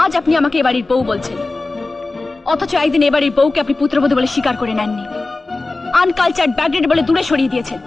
আজ আপনি আমাকে এ বাড়ির বউ বলছেন। অথচ একদিন এ বাড়ির বউকে আপনি পুত্রবধূ বলে স্বীকার করে নেননি। আনকালচার ব্যাকগ্রেড বলে দূরে সরিয়ে দিয়েছেন।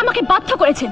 আমাকে বাধ্য করেছেন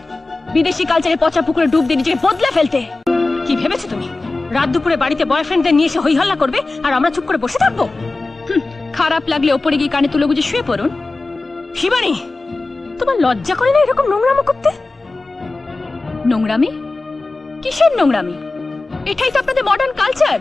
বিদেশি কালচারে পচা পুকুরে ডুব দিয়ে নিজেকে বদলে ফেলতে। কি ভেবেছো তুমি? রাত দুপুরে বাড়িতে বয়ফ্রেন্ডদের নিয়ে এসে হইহল্লা করবে আর আমরা চুপ করে বসে থাকব? খারাপ লাগলে ওপরে গিয়ে কানে তুলে গুজে শুয়ে পড়ুন। শিবানী, তোমার লজ্জা করে না এরকম নোংরামো করতে? নোংরামি? কিসের নোংরামি? এটাই তো আপনাদের মডার্ন কালচার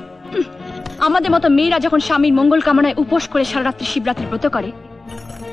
আমাদের মতো মেয়েরা যখন স্বামীর মঙ্গল কামনায় উপোস করে সারা রাত্রি শিবরাত্রি ব্রত করে,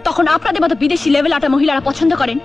তখন আপনাদের মতো বিদেশি লেভেল আটা মহিলারা পছন্দ করেন।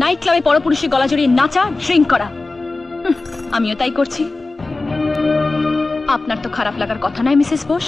নাইট ক্লাবে পরপুরুষে গলা জড়িয়ে নাচা ড্রিঙ্ক করা। আমিও তাই করছি। আপনার তো খারাপ লাগার কথা নয় মিসেস বোস।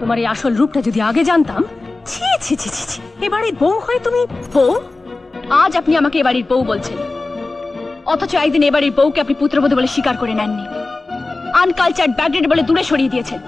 তোমার এই আসল রূপটা যদি আগে জানতাম, ছি ছি ছি ছি ছি এবারে বউ হয় তুমি বউ? আজ আপনি আমাকে এ বাড়ির বউ বলছেন। অথচ একদিন এ বাড়ির বউকে আপনি পুত্রবধূ বলে স্বীকার করে নেননি। আনকালচার ব্যাকগ্রেড বলে দূরে সরিয়ে দিয়েছেন।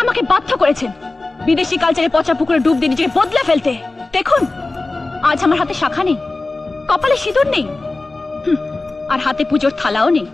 আমাকে বাধ্য করেছেন বিদেশি কালচারে পচা পুকুরে ডুব দিয়ে নিজেকে বদলে ফেলতে। দেখুন, আজ আমার হাতে শাখা নেই, কপালে সিঁদুর নেই আর হাতে পুজোর থালাও নেই।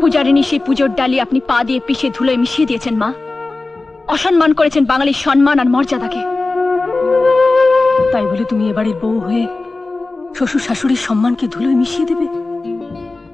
পূজারিনী সেই পুজোর ডালি আপনি পা দিয়ে পিষে ধুলোয় মিশিয়ে দিয়েছেন, মা। অসম্মান করেছেন বাঙালির সম্মান আর মর্যাদাকে। তাই বলে তুমি এবারের বউ হয়ে শ্বশুর শাশুড়ির সম্মানকে ধুলোয় মিশিয়ে দেবে?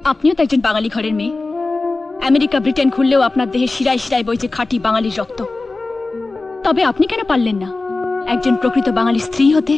আপনিও তো একজন বাঙালি ঘরের মেয়ে। আমেরিকা, ব্রিটেন খুললেও আপনার দেহে শিরায় শিরায় বইছে খাঁটি বাঙালির রক্ত। তবে আপনি কেন পারলেন না? একজন প্রকৃত বাঙালি স্ত্রী হতে?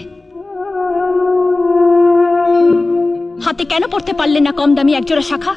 হাতে কেন পড়তে পারলেন না কম দামি একজোড়া শাখা?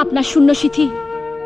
আপনার শূন্য সিথি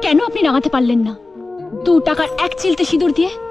কেন আপনি নামাতে পারলেন না? দু টাকার এক চিলতে সিঁদুর দিয়ে?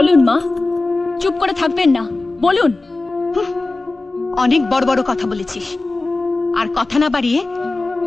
বলুন মা। চুপ করে থাকবেন না। বলুন। অনেক বড় বড় কথা বলেছিস। আর কথা না বাড়িয়ে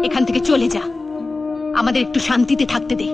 এখান থেকে চলে যা। আমাদের একটু শান্তিতে থাকতে দে।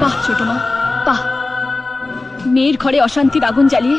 বাহ ছোট মা বাহ। মেয়ের ঘরে অশান্তির আগুন জ্বালিয়ে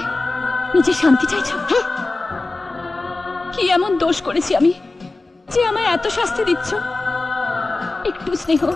নিজের শান্তি চাইছ? কি এমন দোষ করেছি আমি যে আমায় এত শাস্তি দিচ্ছ? একটু স্নেহ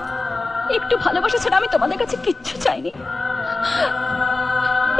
একটু ভালোবাসা ছাড়া আমি তোমাদের কাছে কিচ্ছু চাইনি।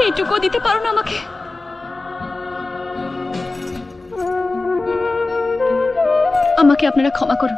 এইটুকু দিতে পারো না আমাকে। আমাকে আপনারা ক্ষমা করুন।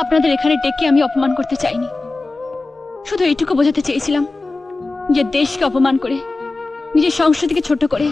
আপনাদের এখানে ডেকে আমি অপমান করতে চাইনি। শুধু এইটুকু বোঝাতে চেয়েছিলাম যে দেশকে অপমান করে, নিজের সংস্কৃতিকে ছোট করে,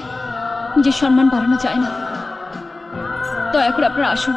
নিজের সম্মান বাড়ানো যায় না। দয়া করে আপনারা আসুন।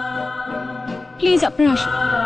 প্লিজ আপনারা আসুন।